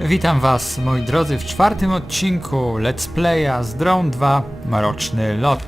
Witam Was, moi drodzy, w czwartym odcinku Let's Playa z Drone 2 Mroczny Lot.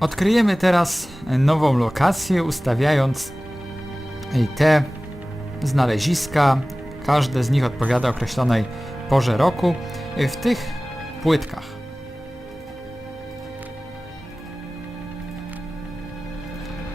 Odkryjemy teraz nową lokację, ustawiając te znaleziska. Każde z nich odpowiada określonej porze roku w tych płytkach.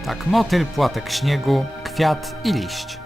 Tak, motyl, płatek śniegu, kwiat i liść.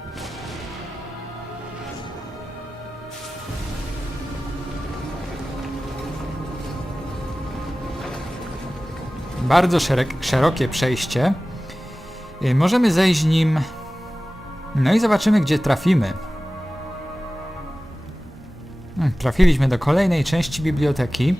Bardzo szerek, szerokie przejście. Y, Możemy zejść nim. No i zobaczymy, gdzie trafimy. Hmm, Trafiliśmy do kolejnej części biblioteki.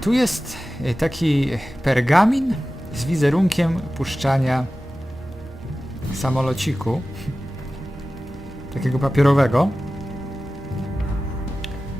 Tu jest y, taki pergamin z wizerunkiem puszczania samolociku. Takiego papierowego.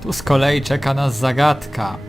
Tu z kolei czeka nas zagadka.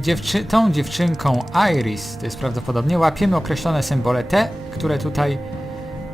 Dziewczy tą dziewczynką Iris, to jest prawdopodobnie, łapiemy określone symbole, te, które tutaj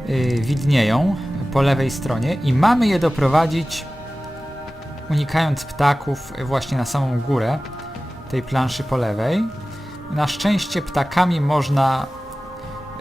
yy, widnieją po lewej stronie i mamy je doprowadzić unikając ptaków właśnie na samą górę tej planszy po lewej. Na szczęście ptakami można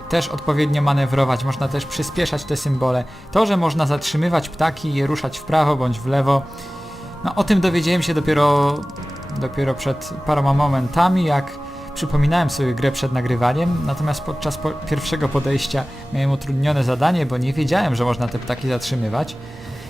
też odpowiednio manewrować, można też przyspieszać te symbole. To, że można zatrzymywać ptaki i je ruszać w prawo bądź w lewo, no o tym dowiedziałem się dopiero, dopiero przed paroma momentami, jak przypominałem sobie grę przed nagrywaniem, natomiast podczas po pierwszego podejścia miałem utrudnione zadanie, bo nie wiedziałem, że można te ptaki zatrzymywać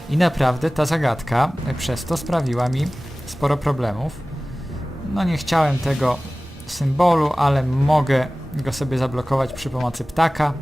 i naprawdę ta zagadka przez to sprawiła mi sporo problemów. No nie chciałem tego symbolu, ale mogę go sobie zablokować przy pomocy ptaka,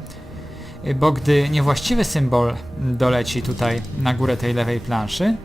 bo gdy niewłaściwy symbol doleci tutaj na górę tej lewej planszy,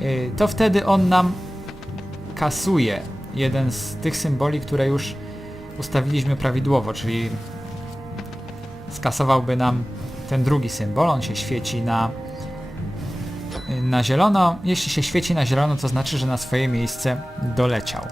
y, to wtedy on nam kasuje jeden z tych symboli, które już ustawiliśmy prawidłowo, czyli skasowałby nam ten drugi symbol, on się świeci na, na zielono. Jeśli się świeci na zielono, to znaczy, że na swoje miejsce doleciał,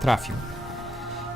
trafił.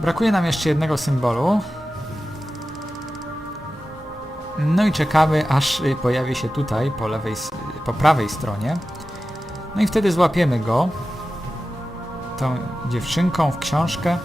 Brakuje nam jeszcze jednego symbolu. No i czekamy, aż pojawi się tutaj, po, lewej, po prawej stronie. No i wtedy złapiemy go, tą dziewczynką w książkę.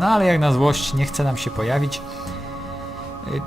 No ale jak na złość nie chce nam się pojawić. Y,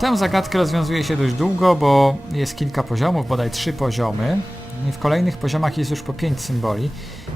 Tę zagadkę rozwiązuje się dość długo, bo jest kilka poziomów, bodaj trzy poziomy. I w kolejnych poziomach jest już po pięć symboli.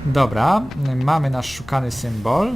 Dobra, mamy nasz szukany symbol.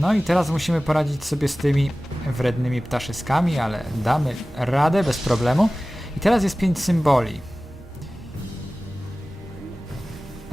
No i teraz musimy poradzić sobie z tymi wrednymi ptaszyskami, ale damy radę bez problemu. I teraz jest pięć symboli.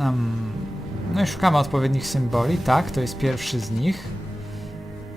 Em, no i szukamy odpowiednich symboli. Tak, to jest pierwszy z nich.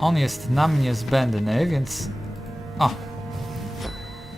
On jest nam niezbędny, więc... O!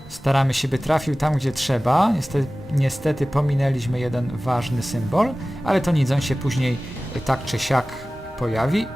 Staramy się, by trafił tam, gdzie trzeba. Niestety, niestety pominęliśmy jeden ważny symbol, ale to nic, on się później tak czy siak pojawi.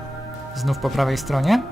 Znów po prawej stronie.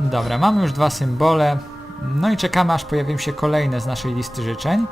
Dobra, mamy już dwa symbole. No i czekamy, aż pojawią się kolejne z naszej listy życzeń.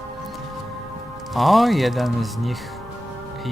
O, jeden z nich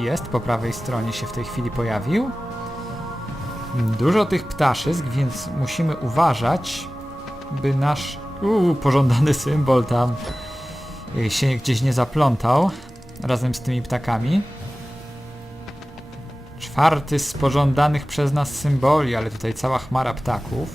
jest, po prawej stronie się w tej chwili pojawił. Dużo tych ptaszysk, więc musimy uważać, by nasz uu, pożądany symbol tam y, się gdzieś nie zaplątał razem z tymi ptakami. Czwarty z pożądanych przez nas symboli, ale tutaj cała chmara ptaków.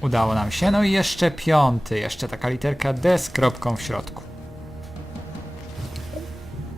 Udało nam się. No i jeszcze piąty, jeszcze taka literka D z kropką w środku.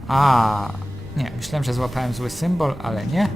A, nie, myślałem, że złapałem zły symbol, ale nie.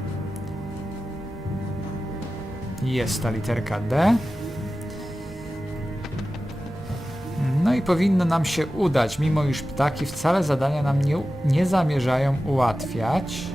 Jest ta literka D. No i powinno nam się udać, mimo iż ptaki wcale zadania nam nie, nie zamierzają ułatwiać.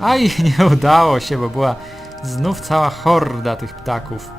Aj, nie udało się, bo była znów cała horda tych ptaków.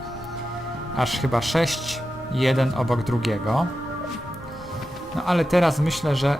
Aż chyba sześć, jeden obok drugiego. No ale teraz myślę, że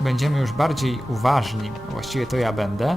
będziemy już bardziej uważni. Właściwie to ja będę.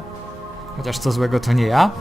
Chociaż co złego to nie ja.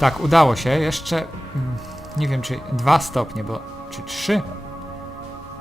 Tak, udało się. Jeszcze mm, nie wiem czy dwa stopnie, bo czy trzy?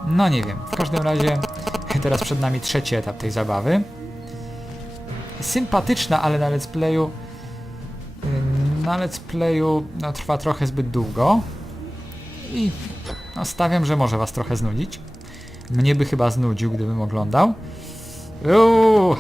No nie wiem. W każdym razie teraz przed nami trzeci etap tej zabawy. Sympatyczna, ale na let's playu ym, na let's playu no, trwa trochę zbyt długo. i no, stawiam, że może was trochę znudzić. Mnie by chyba znudził, gdybym oglądał. Uuu.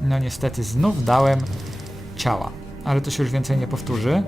No niestety znów dałem ciała, ale to się już więcej nie powtórzy.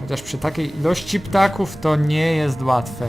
Chociaż przy takiej ilości ptaków to nie jest łatwe.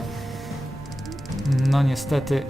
No niestety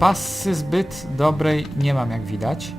pasy zbyt dobrej nie mam jak widać.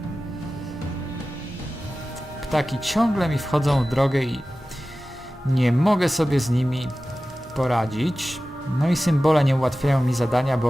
Ptaki ciągle mi wchodzą w drogę i nie mogę sobie z nimi poradzić. No i symbole nie ułatwiają mi zadania, bo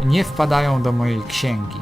e, nie wpadają do mojej księgi.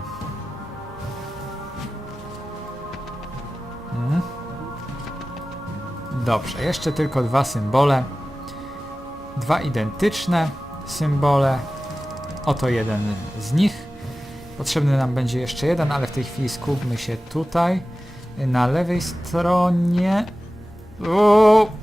Mhm. Dobrze, jeszcze tylko dwa symbole. Dwa identyczne symbole. Oto jeden z nich. Potrzebny nam będzie jeszcze jeden, ale w tej chwili skupmy się tutaj. Na lewej stronie. Uuu.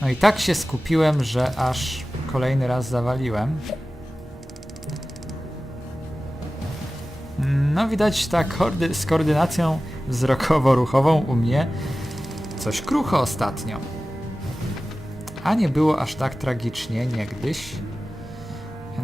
No i tak się skupiłem, że aż kolejny raz zawaliłem. No widać ta koordy z koordynacją wzrokowo-ruchową u mnie coś krucho ostatnio. A nie było aż tak tragicznie niegdyś.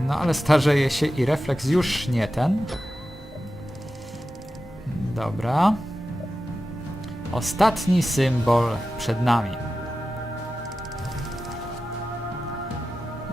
No ale starzeje się i refleks już nie ten. Dobra. Ostatni symbol przed nami.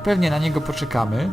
Pewnie na niego poczekamy.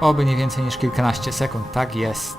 Oby nie więcej niż kilkanaście sekund. Tak jest.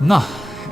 No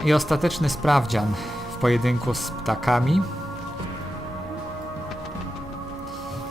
i ostateczny sprawdzian w pojedynku z ptakami.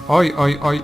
Oj, oj, oj.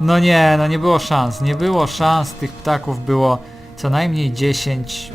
No nie, no nie było szans. Nie było szans. Tych ptaków było co najmniej 10.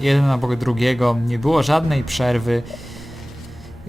Jeden obok drugiego. Nie było żadnej przerwy.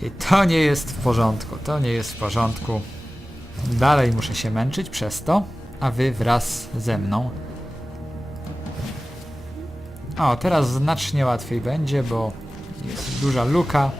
I to nie jest w porządku. To nie jest w porządku. Dalej muszę się męczyć przez to, a wy wraz ze mną. O, teraz znacznie łatwiej będzie, bo jest duża luka.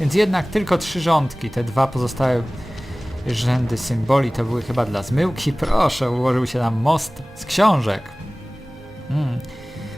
Więc jednak tylko trzy rządki. Te dwa pozostałe rzędy symboli to były chyba dla zmyłki. Proszę, ułożył się nam most z książek. Mm.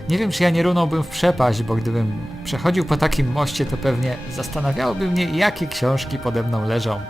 Nie wiem, czy ja nie runąłbym w przepaść, bo gdybym przechodził po takim moście, to pewnie zastanawiałoby mnie, jakie książki pode mną leżą.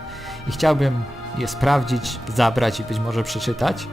I chciałbym je sprawdzić, zabrać i być może przeczytać.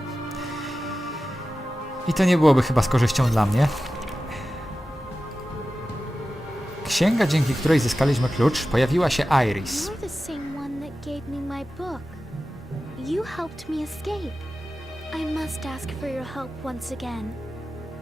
I to nie byłoby chyba z korzyścią dla mnie. Księga, dzięki której zyskaliśmy klucz, pojawiła się Iris. You helped me escape. I must ask for your help once again.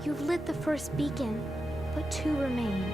You've lit the first beacon, but two remain.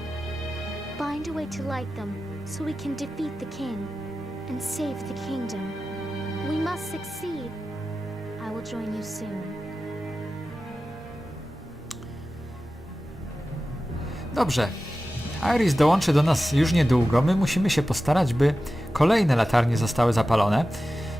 Find a way to light them so we can defeat the king and save the kingdom. We must succeed. I will join you soon. Dobrze. Iris dołączy do nas już niedługo. My musimy się postarać, by kolejne latarnie zostały zapalone.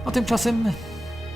No tymczasem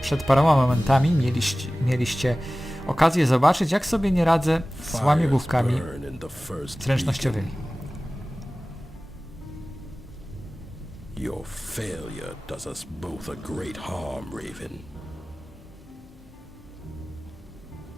przed paroma momentami mieliście, mieliście okazję zobaczyć, jak sobie nie radzę z łamigłówkami zręcznościowymi. Your failure does us both a great harm, Raven.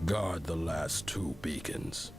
Guard the last two beacons.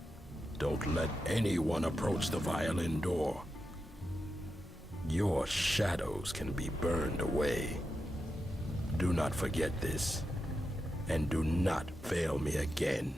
Don't let anyone approach the violin door. Your shadows can be burned away. Do not forget this, and do not fail me again.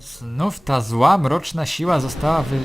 Znów ta zła, mroczna siła została wy,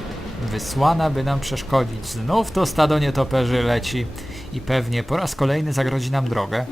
wysłana, by nam przeszkodzić. Znów to stado nietoperzy leci i pewnie po raz kolejny zagrodzi nam drogę.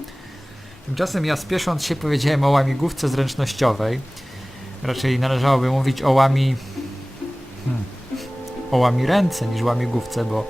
Tymczasem ja spiesząc się powiedziałem o łamigłówce zręcznościowej. Raczej należałoby mówić o łami... Hmm, o łami ręce niż łamigłówce, bo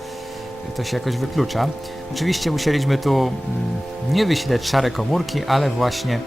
to się jakoś wyklucza. Oczywiście musieliśmy tu mm, nie wysilać szare komórki, ale właśnie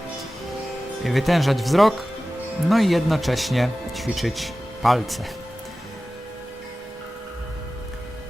wytężać wzrok, no i jednocześnie ćwiczyć palce.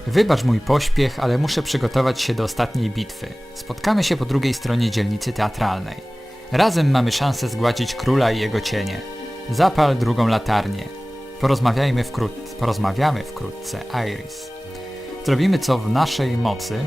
Wybacz mój pośpiech, ale muszę przygotować się do ostatniej bitwy. Spotkamy się po drugiej stronie dzielnicy teatralnej. Razem mamy szansę zgładzić króla i jego cienie. Zapal drugą latarnię. Porozmawiajmy wkrótce, porozmawiamy wkrótce, Iris. Zrobimy co w naszej mocy.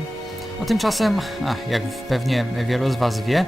A tymczasem, ach, jak pewnie wielu z Was wie,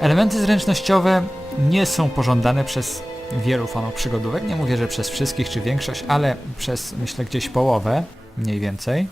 Elementy zręcznościowe nie są pożądane przez wielu fanów przygodówek. Nie mówię, że przez wszystkich czy większość, ale przez myślę gdzieś połowę, mniej więcej.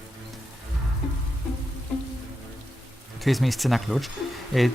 Tu jest miejsce na klucz. Y,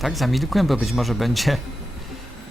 Tak, zamilkłem, bo być może będzie...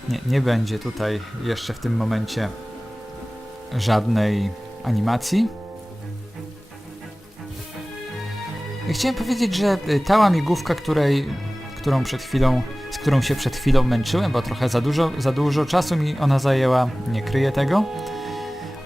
Nie, nie będzie tutaj jeszcze w tym momencie żadnej animacji. Chciałem powiedzieć, że y, ta łamigłówka, której, którą przed chwilą, z którą się przed chwilą męczyłem, bo trochę za dużo, za dużo czasu mi ona zajęła, nie kryję tego,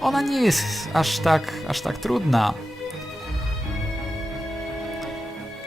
ona nie jest aż tak, aż tak trudna.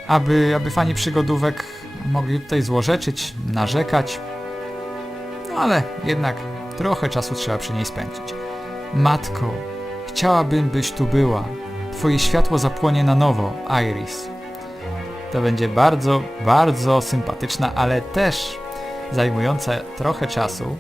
Aby, aby fani przygodówek mogli tutaj złorzeczyć, narzekać, no ale jednak trochę czasu trzeba przy niej spędzić. Matko, chciałabym, byś tu była. Twoje światło zapłonie na nowo, Iris. To będzie bardzo, bardzo sympatyczna, ale też zajmująca trochę czasu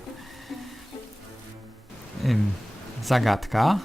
zagadka.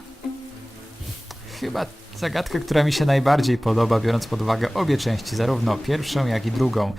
Chyba zagadka, która mi się najbardziej podoba, biorąc pod uwagę obie części, zarówno pierwszą, jak i drugą.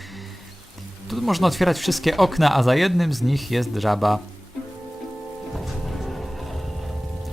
Tu można otwierać wszystkie okna, a za jednym z nich jest żaba.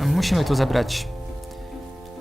Musimy tu zebrać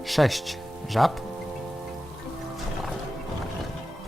sześć żab.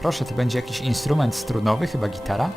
Proszę, to będzie jakiś instrument strunowy, chyba gitara.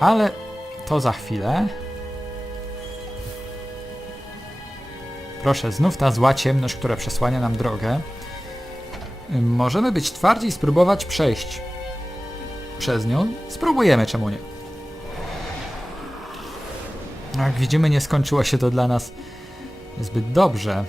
Ale to za chwilę. Proszę, znów ta zła ciemność, która przesłania nam drogę. Możemy być twardzi i spróbować przejść przez nią. Spróbujemy, czemu nie. Jak widzimy, nie skończyło się to dla nas zbyt dobrze.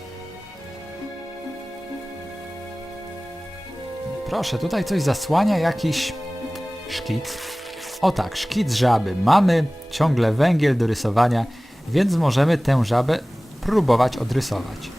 Proszę, tutaj coś zasłania jakiś szkic. O tak, szkic żaby. Mamy ciągle węgiel do rysowania, więc możemy tę żabę próbować odrysować.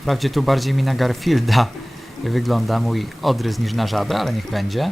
Wprawdzie tu bardziej mi na Garfielda wygląda mój odrys niż na żabę, ale niech będzie.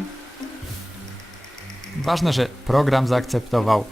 Ważne, że program zaakceptował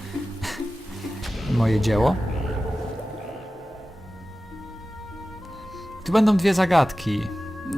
moje dzieło. Będą dwie zagadki,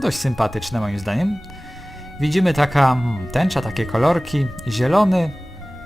dość sympatyczne moim zdaniem. Widzimy taka mm, tęcza, takie kolorki, zielony,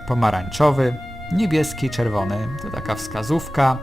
pomarańczowy, niebieski, czerwony. To taka wskazówka.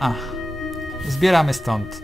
A, zbieramy stąd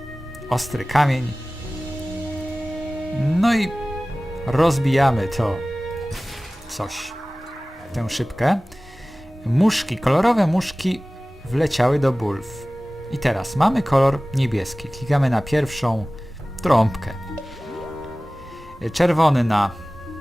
ostry kamień. No i rozbijamy to coś, tę szybkę. Muszki, kolorowe muszki wleciały do bulw. I teraz mamy kolor niebieski. Klikamy na pierwszą trąbkę. Czerwony na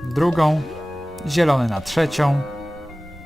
drugą, zielony na trzecią,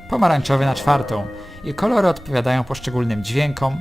pomarańczowy na czwartą. I kolory odpowiadają poszczególnym dźwiękom,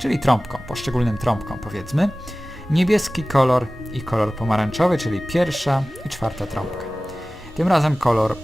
czyli trąbkom, poszczególnym trąbkom powiedzmy. Niebieski kolor i kolor pomarańczowy, czyli pierwsza i czwarta trąbka. Tym razem kolor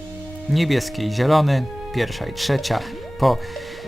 niebieski i zielony, pierwsza i trzecia. Po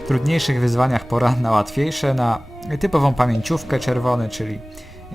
trudniejszych wyzwaniach pora na łatwiejsze, na typową pamięciówkę czerwony, czyli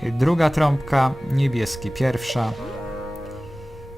druga trąbka, niebieski pierwsza,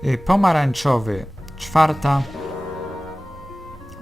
y, pomarańczowy czwarta,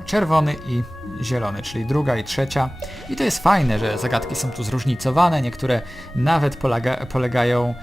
czerwony i zielony, czyli druga i trzecia. I to jest fajne, że zagadki są tu zróżnicowane, niektóre nawet polega, polegają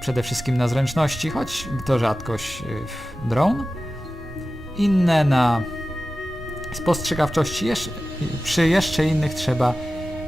przede wszystkim na zręczności, choć to rzadkość y, w dron. Inne na spostrzegawczości, Jesz przy jeszcze innych trzeba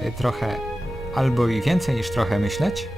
y, trochę albo i więcej niż trochę myśleć.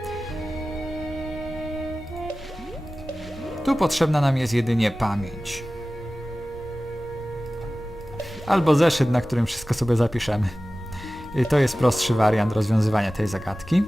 Tu potrzebna nam jest jedynie pamięć. Albo zeszyt, na którym wszystko sobie zapiszemy. To jest prostszy wariant rozwiązywania tej zagadki.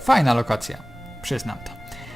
Fajna lokacja, przyznam to.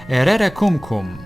Rere Kum Kum.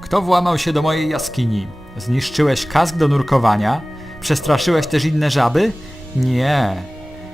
Kto włamał się do mojej jaskini? Zniszczyłeś kask do nurkowania? Przestraszyłeś też inne żaby? Nie.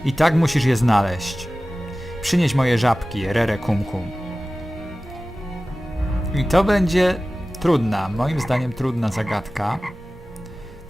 I tak musisz je znaleźć. Przynieś moje żabki, Rere Kum Kum. I to będzie trudna, moim zdaniem trudna zagadka.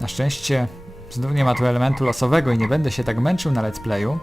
Na szczęście znów nie ma tu elementu losowego i nie będę się tak męczył na let's playu.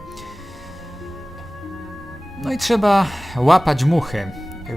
No i trzeba łapać muchy.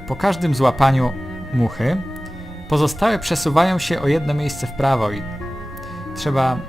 Po każdym złapaniu muchy pozostałe przesuwają się o jedno miejsce w prawo i trzeba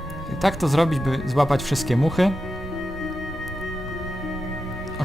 tak to zrobić, by złapać wszystkie muchy.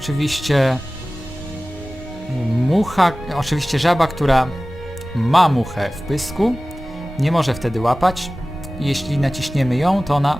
oczywiście mucha, oczywiście żaba, która ma muchę w pysku, nie może wtedy łapać. Jeśli naciśniemy ją, to ona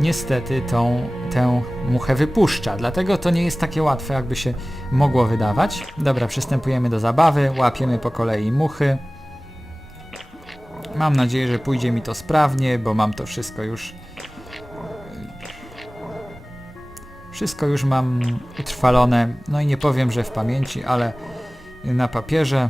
niestety tą, tę muchę wypuszcza. Dlatego to nie jest takie łatwe, jakby się mogło wydawać. Dobra, przystępujemy do zabawy, łapiemy po kolei muchy. Mam nadzieję, że pójdzie mi to sprawnie, bo mam to wszystko już... Wszystko już mam utrwalone. No i nie powiem, że w pamięci, ale na papierze.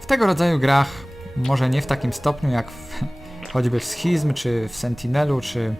W tego rodzaju grach, może nie w takim stopniu jak w, choćby w Schizm, czy w Sentinelu, czy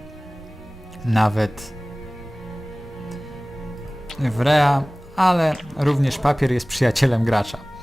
nawet w Rea, ale również papier jest przyjacielem gracza.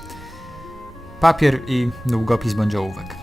Papier i długopis bądź ołówek.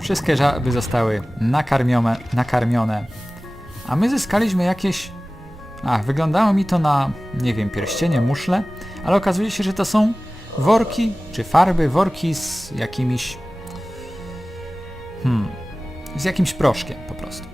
Wszystkie żaby zostały nakarmione, nakarmione, a my zyskaliśmy jakieś... Ach, wyglądało mi to na, nie wiem, pierścienie, muszle, ale okazuje się, że to są worki, czy farby, worki z jakimiś... Hmm, z jakimś proszkiem po prostu.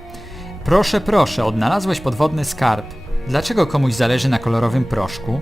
Proszę, proszę, odnalazłeś podwodny skarb. Dlaczego komuś zależy na kolorowym proszku?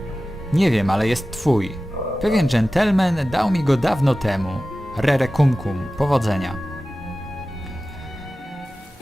Nie wiem, ale jest twój. Pewien dżentelmen dał mi go dawno temu. Rere kum. Powodzenia.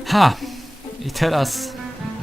Ha! I teraz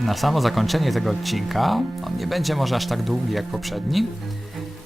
na samo zakończenie tego odcinka, on nie będzie może aż tak długi jak poprzedni,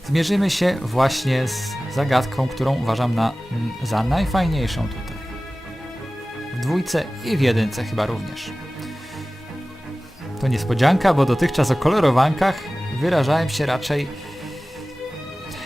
zmierzymy się właśnie z zagadką, którą uważam na, mm, za najfajniejszą tutaj. W dwójce i w jedynce chyba również. To niespodzianka, bo dotychczas o kolorowankach wyrażałem się raczej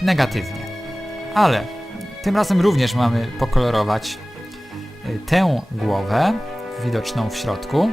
negatywnie. Ale tym razem również mamy pokolorować y, tę głowę widoczną w środku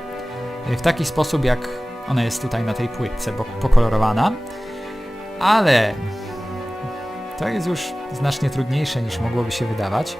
y, w taki sposób jak ona jest tutaj na tej płytce pokolorowana. Ale to jest już znacznie trudniejsze niż mogłoby się wydawać.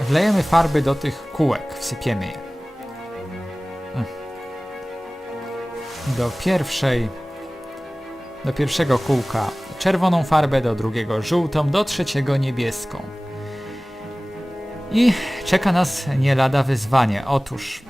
Wlejemy farby do tych kółek, wsypiemy je. Mm. Do pierwszej do pierwszego kółka czerwoną farbę, do drugiego żółtą, do trzeciego niebieską. I czeka nas nie lada wyzwanie. Otóż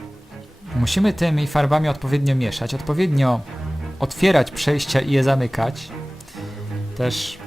musimy tymi farbami odpowiednio mieszać, odpowiednio otwierać przejścia i je zamykać. Też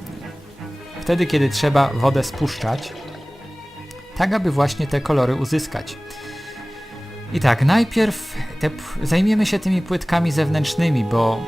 wtedy, kiedy trzeba wodę spuszczać, tak aby właśnie te kolory uzyskać. I tak, najpierw te, zajmiemy się tymi płytkami zewnętrznymi, bo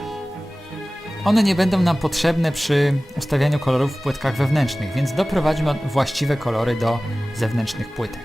one nie będą nam potrzebne przy ustawianiu kolorów w płytkach wewnętrznych, więc doprowadźmy właściwe kolory do zewnętrznych płytek.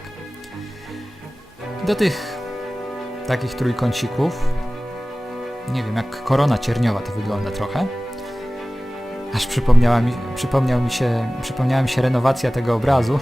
Do tych takich trójkącików, nie wiem, jak korona cierniowa to wygląda trochę, aż przypomniała mi, przypomniał mi się, przypomniała mi się renowacja tego obrazu,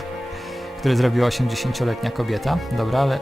który zrobiła 80-letnia kobieta. Dobra, ale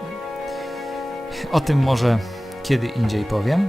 o tym może kiedy indziej powiem.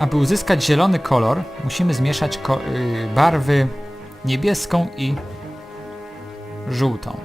Aby uzyskać zielony kolor, musimy zmieszać ko y, barwy niebieską i żółtą.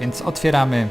Więc otwieramy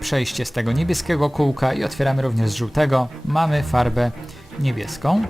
przejście z tego niebieskiego kółka i otwieramy również z żółtego. Mamy farbę niebieską.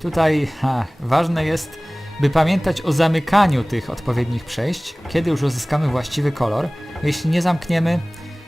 Tutaj ha, ważne jest, by pamiętać o zamykaniu tych odpowiednich przejść, kiedy już uzyskamy właściwy kolor. Jeśli nie zamkniemy,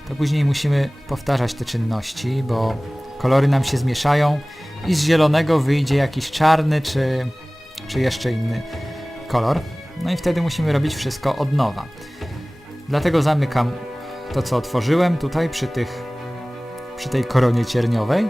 to później musimy powtarzać te czynności, bo kolory nam się zmieszają i z zielonego wyjdzie jakiś czarny czy, czy jeszcze inny kolor. No i wtedy musimy robić wszystko od nowa. Dlatego zamykam to, co otworzyłem tutaj przy tych, przy tej koronie cierniowej.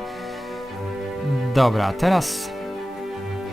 Dobra, teraz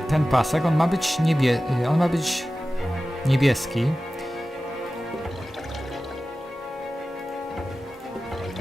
ten pasek, on ma być niebie, on ma być niebieski.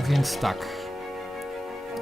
Więc tak.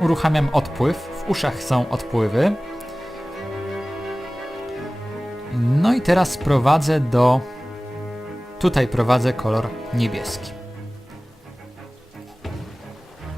Uruchamiam odpływ. W uszach są odpływy. No i teraz prowadzę do... Tutaj prowadzę kolor niebieski.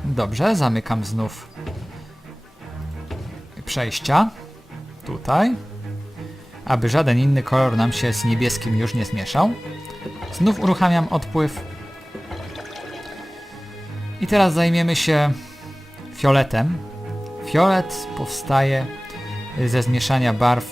Dobrze, zamykam znów przejścia. Tutaj. Aby żaden inny kolor nam się z niebieskim już nie zmieszał. Znów uruchamiam odpływ. I teraz zajmiemy się fioletem. Fiolet powstaje ze zmieszania barw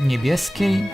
niebieskiej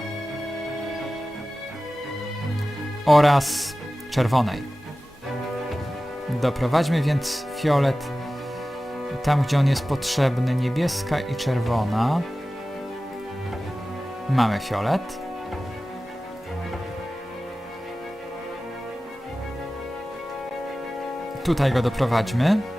oraz czerwonej. Doprowadźmy więc fiolet tam, gdzie on jest potrzebny, niebieska i czerwona. Mamy fiolet. Tutaj go doprowadźmy.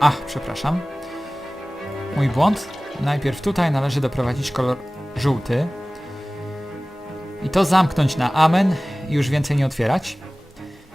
Ach, przepraszam. Mój błąd. Najpierw tutaj należy doprowadzić kolor żółty. I to zamknąć na amen i już więcej nie otwierać.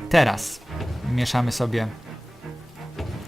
Teraz mieszamy sobie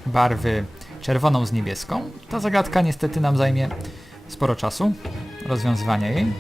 barwy czerwoną z niebieską. Ta zagadka niestety nam zajmie sporo czasu rozwiązywania jej.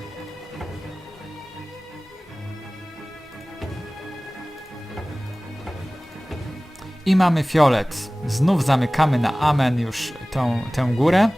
I mamy fiolet. Znów zamykamy na amen już tą, tę górę,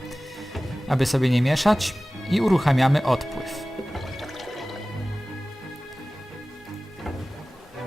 aby sobie nie mieszać i uruchamiamy odpływ.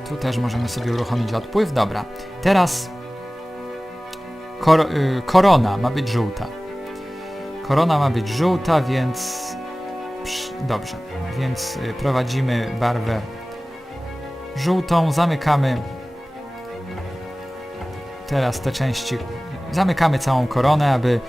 Tu też możemy sobie uruchomić odpływ. Dobra. Teraz kor y, korona ma być żółta. Korona ma być żółta, więc... Dobrze. Więc y, prowadzimy barwę żółtą. Zamykamy teraz te części. Zamykamy całą koronę, aby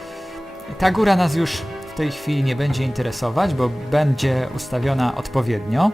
ta góra nas już w tej chwili nie będzie interesować, bo będzie ustawiona odpowiednio.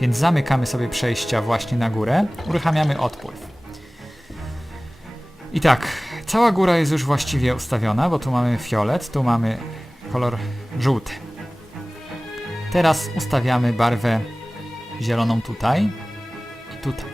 Więc zamykamy sobie przejścia właśnie na górę. Uruchamiamy odpływ. I tak, cała góra jest już właściwie ustawiona, bo tu mamy fiolet, tu mamy kolor żółty. Teraz ustawiamy barwę zieloną tutaj i tutaj.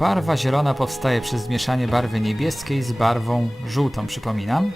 Barwa zielona powstaje przez zmieszanie barwy niebieskiej z barwą żółtą, przypominam.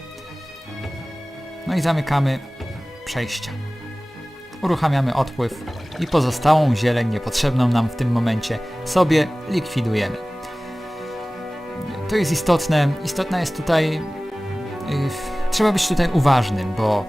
No i zamykamy przejścia. Uruchamiamy odpływ i pozostałą zieleń niepotrzebną nam w tym momencie sobie likwidujemy. To jest istotne. Istotna jest tutaj... Yy, trzeba być tutaj uważnym, bo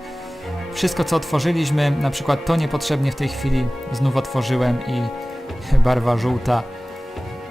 wszystko co otworzyliśmy, na przykład to niepotrzebnie w tej chwili znów otworzyłem i barwa żółta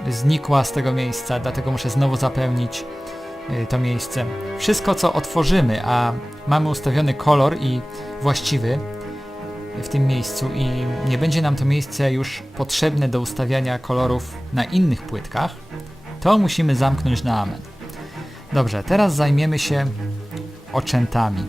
znikła z tego miejsca, dlatego muszę znowu zapełnić y, to miejsce. Wszystko co otworzymy, a mamy ustawiony kolor i właściwy w tym miejscu i nie będzie nam to miejsce już potrzebne do ustawiania kolorów na innych płytkach, to musimy zamknąć na amen. Dobrze, teraz zajmiemy się oczętami.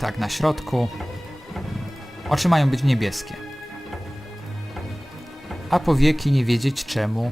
Tak, na środku. Oczy mają być niebieskie. A powieki nie wiedzieć czemu.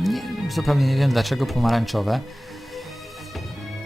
Nie, zupełnie nie wiem dlaczego pomarańczowe.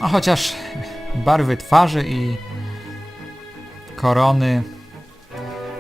A chociaż barwy twarzy i korony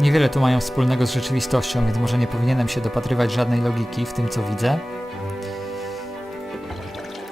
niewiele tu mają wspólnego z rzeczywistością, więc może nie powinienem się dopatrywać żadnej logiki w tym co widzę.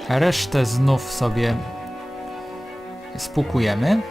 Resztę znów sobie spłukujemy.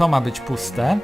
To ma być puste.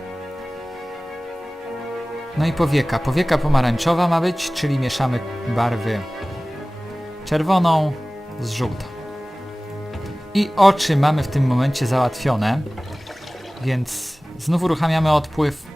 No i powieka. Powieka pomarańczowa ma być, czyli mieszamy barwy czerwoną z żółtą. I oczy mamy w tym momencie załatwione, więc znów uruchamiamy odpływ.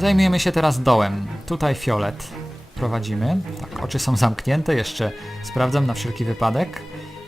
Zajmujemy się teraz dołem. Tutaj fiolet prowadzimy. Tak, oczy są zamknięte, jeszcze sprawdzam na wszelki wypadek.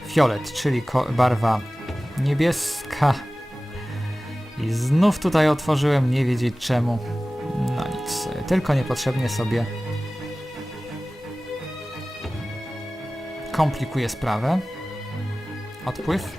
Fiolet, czyli barwa niebieska. I znów tutaj otworzyłem, nie wiedzieć czemu. No nic, tylko niepotrzebnie sobie komplikuję sprawę. Odpływ.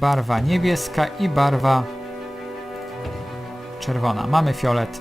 Barwa niebieska i barwa czerwona. Mamy fiolet.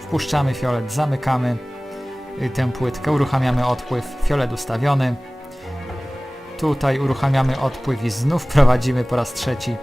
Wpuszczamy fiolet, zamykamy tę płytkę, uruchamiamy odpływ, fiolet ustawiony. Tutaj uruchamiamy odpływ i znów prowadzimy po raz trzeci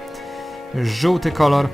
żółty kolor.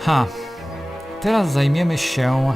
Ha. Teraz zajmiemy się...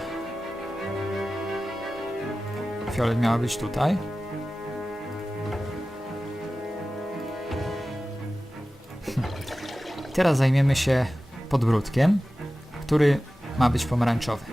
Fiolet miała być tutaj. Teraz zajmiemy się podbródkiem, który ma być pomarańczowy.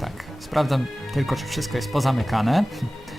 Tak, sprawdzam tylko, czy wszystko jest pozamykane.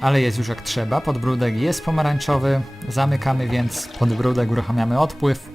Ale jest już jak trzeba. Podbródek jest pomarańczowy. Zamykamy więc podbródek, uruchamiamy odpływ.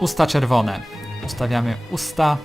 Usta czerwone. Ustawiamy usta.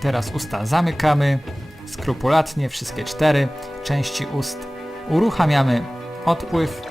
Teraz usta zamykamy skrupulatnie, wszystkie cztery części ust. Uruchamiamy odpływ.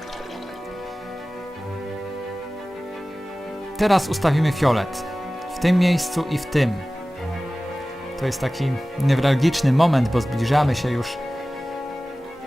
Teraz ustawimy fiolet. W tym miejscu i w tym. To jest taki newralgiczny moment, bo zbliżamy się już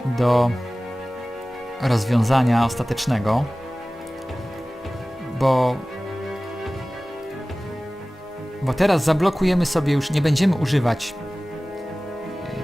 do rozwiązania ostatecznego. Bo bo teraz zablokujemy sobie już, nie będziemy używać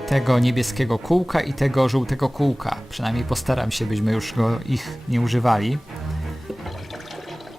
tego niebieskiego kółka i tego żółtego kółka. Przynajmniej postaram się, byśmy już go, ich nie używali.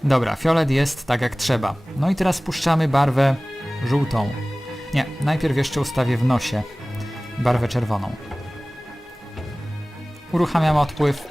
Dobra, fiolet jest tak jak trzeba. No i teraz spuszczamy barwę żółtą. Nie, najpierw jeszcze ustawię w nosie barwę czerwoną. Uruchamiam odpływ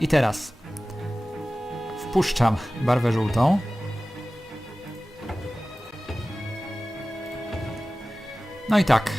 i teraz wpuszczam barwę żółtą. No i tak,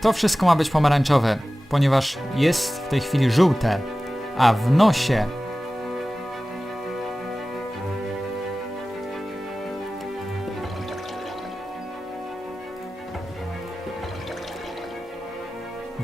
to wszystko ma być pomarańczowe, ponieważ jest w tej chwili żółte, a w nosie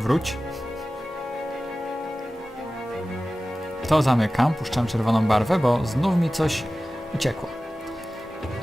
Wróć. To zamykam, puszczam czerwoną barwę, bo znów mi coś uciekło.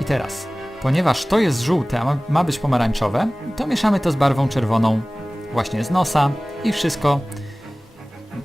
I teraz, ponieważ to jest żółte, a ma, być pomarańczowe, to mieszamy to z barwą czerwoną właśnie z nosa i wszystko,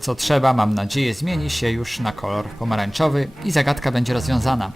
co trzeba, mam nadzieję, zmieni się już na kolor pomarańczowy i zagadka będzie rozwiązana.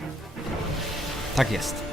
Tak jest.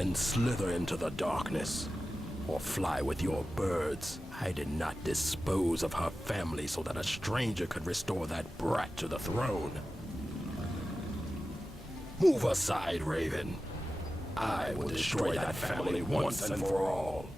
Then slither into the darkness, or fly with your birds. I did not dispose of her family so that a stranger could restore that brat to the throne. Move aside, Raven. I will destroy that family once and for all.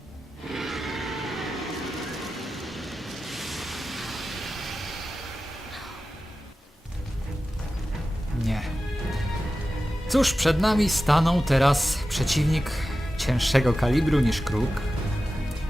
Cóż, przed nami stanął teraz przeciwnik cięższego kalibru niż kruk,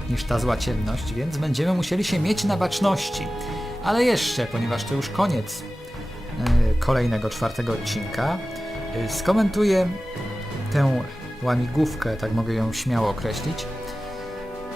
niż ta zła ciemność, więc będziemy musieli się mieć na baczności. Ale jeszcze, ponieważ to już koniec e, kolejnego, czwartego odcinka, e, skomentuję tę łamigłówkę, tak mogę ją śmiało określić,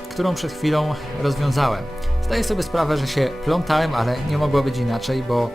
którą przed chwilą rozwiązałem. Zdaję sobie sprawę, że się plątałem, ale nie mogło być inaczej, bo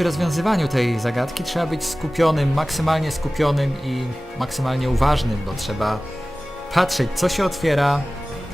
przy rozwiązywaniu tej zagadki trzeba być skupionym, maksymalnie skupionym i maksymalnie uważnym, bo trzeba patrzeć, co się otwiera,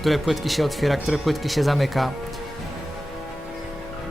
które płytki się otwiera, które płytki się zamyka.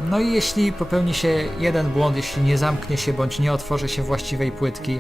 No i jeśli popełni się jeden błąd, jeśli nie zamknie się bądź nie otworzy się właściwej płytki,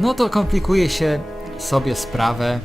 no to komplikuje się sobie sprawę.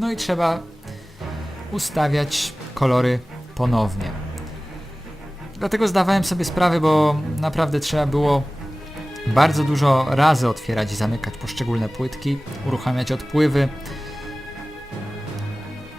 No i trzeba ustawiać kolory ponownie. Dlatego zdawałem sobie sprawę, bo naprawdę trzeba było bardzo dużo razy otwierać i zamykać poszczególne płytki, uruchamiać odpływy.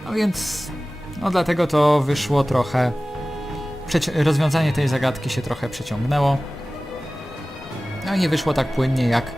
No więc, no dlatego to wyszło trochę, rozwiązanie tej zagadki się trochę przeciągnęło. No nie wyszło tak płynnie jak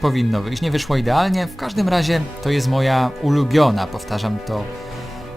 powinno wyjść. Nie wyszło idealnie, w każdym razie to jest moja ulubiona, powtarzam to,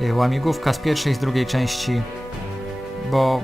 y, łamigłówka z pierwszej, z drugiej części bo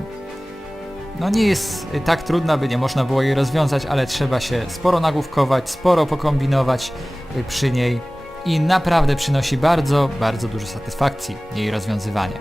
no nie jest tak trudna, by nie można było jej rozwiązać, ale trzeba się sporo nagłówkować, sporo pokombinować y, przy niej i naprawdę przynosi bardzo, bardzo dużo satysfakcji jej rozwiązywanie.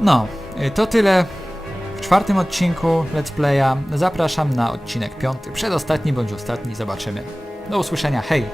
No, y, to tyle w czwartym odcinku Let's Playa. Zapraszam na odcinek piąty, przedostatni bądź ostatni, zobaczymy. Do usłyszenia, hej!